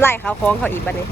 ำลายเขาวของเขาอีกบัดนี้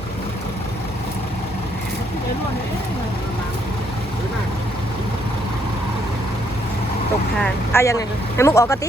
ตกทางเอายังไงให้มุกออกกะติ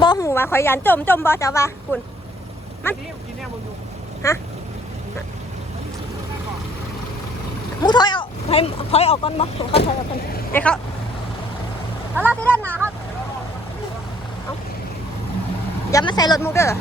บ่หูว่าข่อยยันจมจมบ่เจ้าว่าคุณมันฮะมุกถอยออกถอยถอยออกก่อนบ่เขาถอยออกก่อนให้เขาแล้วเราที่ด้านหน้าเอา อย่ามาใส่รถมุกเด้อ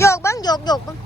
โยกบ้างโยกโยกบ้าง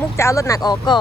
มุกจะเอารถหนักออกก็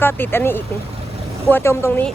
ก็ติดอันนี้อีกนี่กลัวจมตรงนี้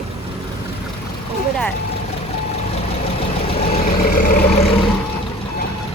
คงไม่ได้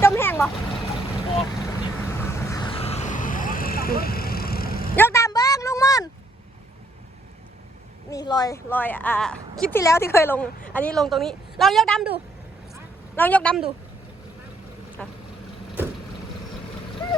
จมแห้งบ่ยกดำเบิ้งลุงมอนนี่ รอยรอยอ่าคลิปที่แล้วที่เคยลง อันนี้ลงตรงนี้ลองยกดำดูลองยกดำดู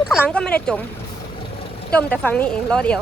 ข้างหลังก็ไม่ได้จม จมแต่ฝั่งนี้เองล้อเดียว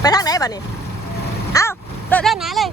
ไปทางไหนบ้านี่เอ้าเดินด้านไหนเลย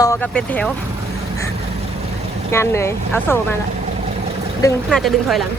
รอกันเป็นแถว งานเหนื่อย เอาโซ่มาละดึง น่าจะดึงถอยหลัง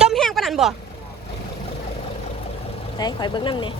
ต้มแห้งปะนันบ่ใส่ข่อยเบิ้งน้ำเนี่ย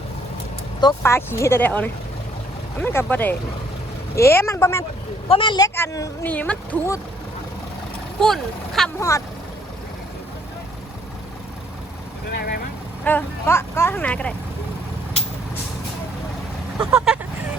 ตกปลาขี้จะได้เอาเนี่ยมันกับบ่ได้เอ๊ะมันบ่แม่นบ่แม่นเล็กอันนี่มันถูพุ่นคำหอดอะไรมั้งเออ ก็ ก็ทางไหนก็ได้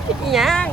อีหยัง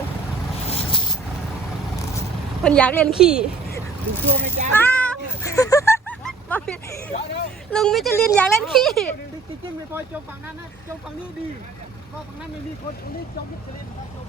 คนอยากเรียนขี่ดูตัวไม่จ้าอ้าวบ่มีลุงมิจลินอยากเล่นขี้จริงๆไม่พอจมฝั่งนั้นนะจมฝั่งนี้ดีเพราะฝั่งนั้นไม่มีคนตรงนี้จมมิดเลยนะครับจม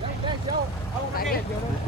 ได้ได้เชียวเอาไปเดี๋ยวเลย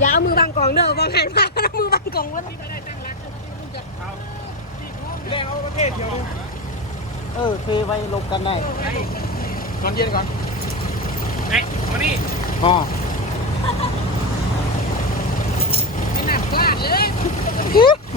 อย่าเอามือบังกล่องเด้อบังหันมาเอามือบังกล่องวะไม่ได้ตั้งรักใช่ไหมที่มึงจะเอาเรียกเอาประเทศเดียวเออเทไว้ลงกันได้ตอนเย็นก่อนไอ้ มานี่อ๋อไม่หนักพลาดเลย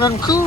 นั่นคือ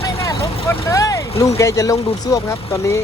ไม่น่าลงคนเลยลุงแกจะลงดูดซ่วมครับ ตอนนี้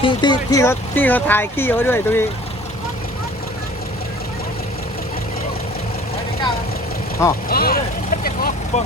ที่ที่ที่เขาที่เขาถ่ายขี้เอาไว้ด้วยตรงนี้อ๋อก็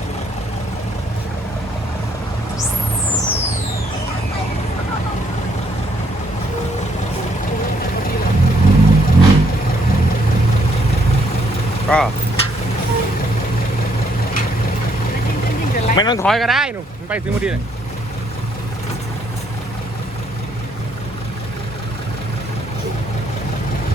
ไม่ต้องถอยก็ได้หนูมันไปถึงพอดีเลย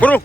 ปุ๊บ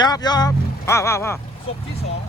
ยอบยอบพ่อพ่อพ่อศพที่สอง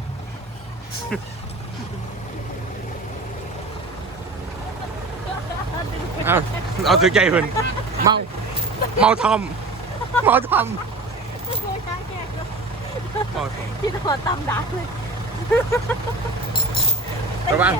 เอาเอาถือใจเพิ่นเมา เมาทอม เมาทอม เมาทอมพี่หัวตำดักเลยระวัง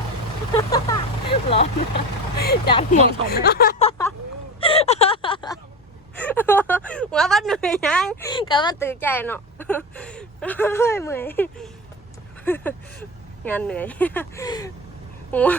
ร้อนนะจานหมดหัวมันเหนื่อยยังก็มันตื่นใจเนาะเฮ้ยเมื่อยงานเหนื่อย หัว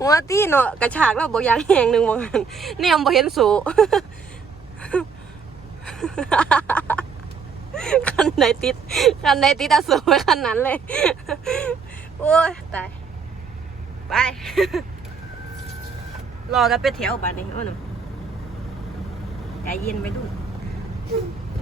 หัวตีเนาะกระชากแล้วบอกอยางแหงหนึ่งบอกหันเนี่ยมบ่เห็นสูคันไหนติดคันไหนติดอะสูไว้คันนั้นเลย โอ้ยตายไป รอกันไปแถวบ้านนี้โอ้หนูใจเย็นไปดู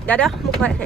เดี๋ยวเดี๋ยวมุกไปให้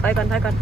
ถอยก่อนถอยก่อน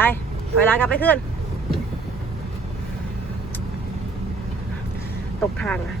ไปถอยหลังกลับไปขึ้น ตกทางอะ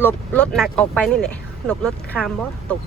หลบรถหนักออกไปนี่แหละ หลบรถคามบ่ตก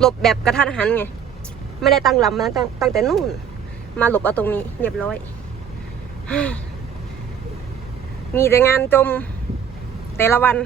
หลบแบบกระทันหันไง ไม่ได้ตั้งลำมาตั้งตั้งแต่นู่น มาหลบเอาตรงนี้เรียบร้อย มีแต่งานจม แต่ละวัน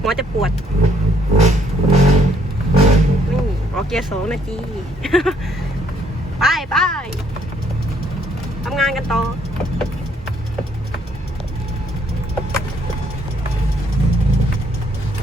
หัวจะปวด ไม่มีออกเกียร์สองนาที ทำงานกันต่อ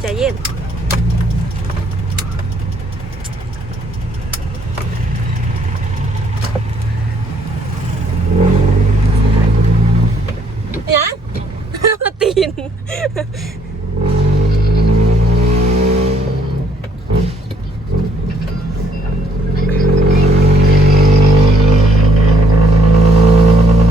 ใจเย็น ยัง มาตีน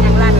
อย่างลั่น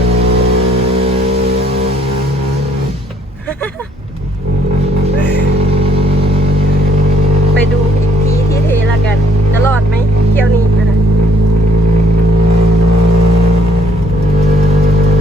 ไปดูอีกทีที่เทแล้วกัน จะรอดไหมเที่ยวนี้นะคะ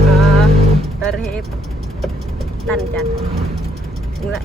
อ่าตะเร ฟตันจัดถึงละ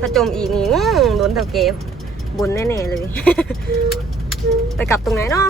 ถ้าจมอีกนี่อื้อโดนเท่าเก็บบนแน่ๆเลย ไปกลับตรงไหนเนาะ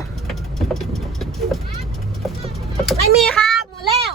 ไม่มีค่ะหมดแล้ว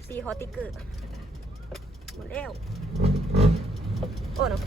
FC ฮอติเกอร์หมดแล้ว โอ้เนาะ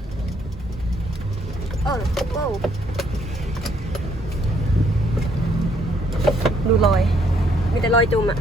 โอ้โอ้ดูรอย มีแต่รอยจุ่มอะ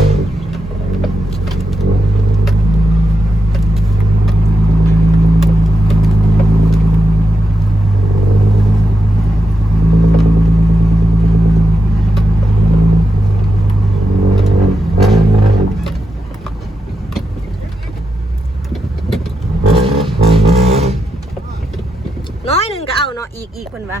น้อยหนึ่งก็เอาเนาะอีกอีกคนวะ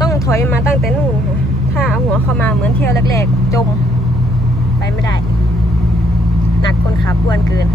ต้องถอยมาตั้งแต่นู่นค่ะถ้าเอาหัวเข้ามาเหมือนเที่ยวแรกๆ จม ไปไม่ได้ หนักคนขาป้วนเกิน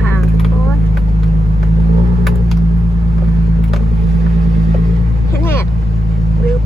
ทางโอ้ยแหกๆวิว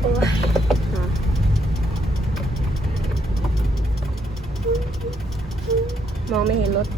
โอ้ยนอนมองไม่เห็นรถ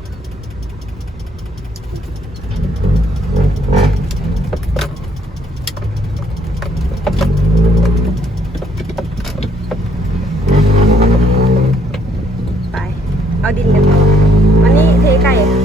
ไป เอาดินกันต่อ วันนี้เทไก่ค่ะ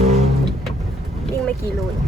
วิ่งไม่กี่โลเอง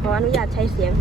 ขออนุญาตใช้เสียง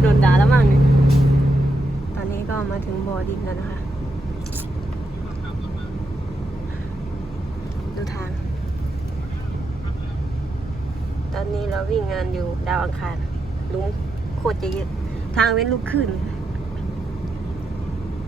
โดนด่าแล้วมั้งเนี่ยตอนนี้ก็มาถึงบ่อดินแล้วนะคะ ดูทาง ตอนนี้ เราวิ่งงานอยู่ดาวอังคารลุงโคตรจะเยอะทางเว้นลูกขึ้น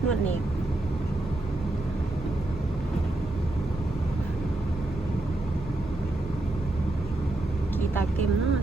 นวดเนกขี่ตาเต็มเนาะ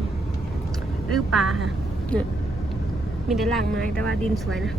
รื้อปลาค่ะเนี่ยมีแต่ล่างไม้แต่ว่าดินสวยนะ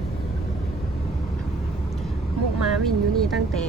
มุกมาวิ่งอยู่นี่ตั้งแต่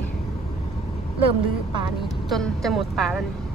เริ่มรื้อปลานี้ จนจะหมดปลาแล้วนี่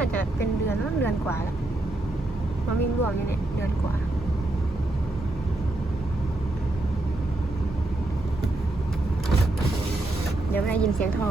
าจะเป็นเดือนว่าเดือนกว่าแล้วมาวิ่งรวมอยู่เนี่ยเดือนกว่า เดี๋ยวไม่ได้ยินเสียงท่อ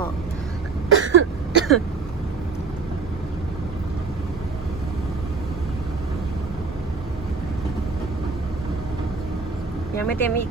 ยังไม่เต็มอีก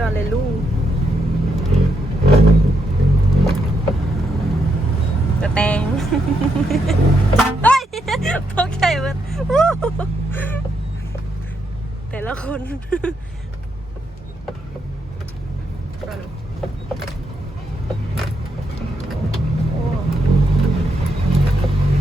ยอดเลยลูกกะแตงเฮ้ยพกใจหมันแต่ละคน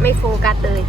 ไม่โฟกัสเลย